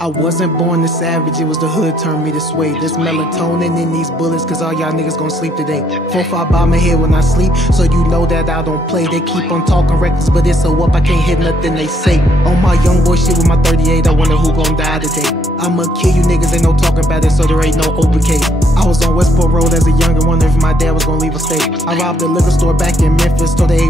I wasn't born a savage, it was the hood turned me this way. There's melatonin in these bullets, cause all y'all niggas gon' sleep today. Four five by my head when I sleep, so you know that I don't play. They keep on talking reckless, but it's so up, I can't hit nothing they say. On my young boy shit with my 38, I wonder who gon' die today. I'ma kill you niggas, ain't no talking about it, so there ain't no open case. I was on Westport Road as a younger, wondering if my dad was gonna leave a state. I robbed a liquor store back in Memphis, told they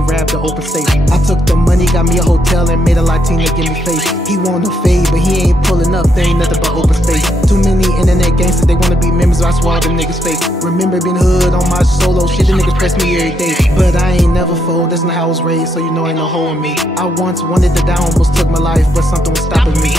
rap the open safe. I took the money, got me a hotel, and made a Latina give me face. He want no fade, but he ain't pulling up, they ain't nothing but open space. Too many internet gangsters, they wanna be members, I swallow them niggas fake. Remember being hood on my solo shit, the niggas press me every day. But I ain't never fold, that's not how I was raised, so you know ain't no hole in me. I once wanted to die, almost took my life, but something was stopping me.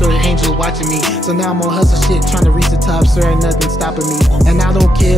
Never fear, so the angels watching me. So now I'm on hustle shit, trying to reach the top, so ain't nothing stopping me.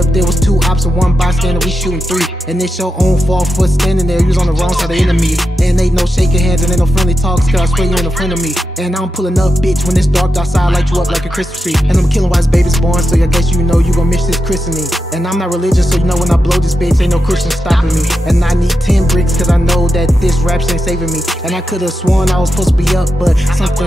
If there was two ops and one bystander, we shooting three. And it's your own fault for standing there, you was on the wrong side of the enemy. And ain't no shaking hands and ain't no friendly talks, cause I swear you ain't a friend of me. And I'm pulling up, bitch, when it's dark outside, light you up like a Christmas tree. And I'm killing while his baby's born, so I guess you know you gon' miss this christening. And I'm not religious, so you know when I blow this bitch, ain't no Christian stopping me. And I need 10 bricks, cause I know that this raps ain't saving me. And I could've sworn I was supposed to be up, but something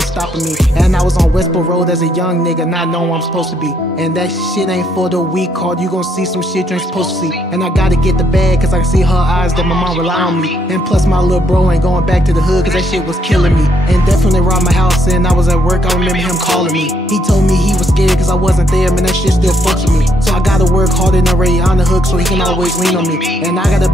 stopping me. And I was on Westport Road as a young nigga, not knowing I'm supposed to be. And that shit ain't for the weak card, you gon' see some shit you supposed to see. And I gotta get the bag, cause I can see her eyes that my mom rely on me. And plus, my little bro ain't going back to the hood, cause that shit was killing me. And definitely robbed my house, and I was at work, I remember him calling me. He told me he was scared, cause I wasn't there, man, that shit still fucks with me. So I gotta work harder than Ray on the hook, so he can always lean on me. And I got a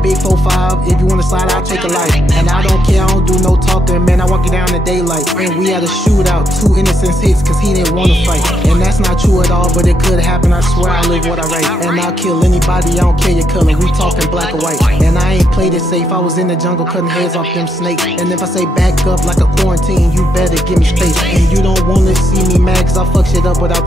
big 4-5, if you wanna slide, I'll take a life. And I don't care, I don't do no talking, man, I walk you down in daylight. And we had a shootout, two innocents hits, cause he didn't wanna fight. And that's not true at all, but it could happen, I swear I live what I write. And I'll kill anybody, I don't care your color, we talking black or white. And I ain't played it safe, I was in the jungle cutting heads off them snakes. And if I say back up like a quarantine, you better give me space. And you don't wanna see me mad, cause I fuck shit up without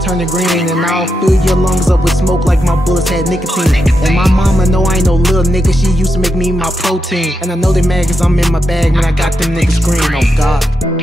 turning green. And I'll fill your lungs up with smoke like my bullets had nicotine. And my mama know I ain't no little nigga, she used to make me my protein. And I know they mad cause I'm in my bag, man, I got them niggas green, oh God.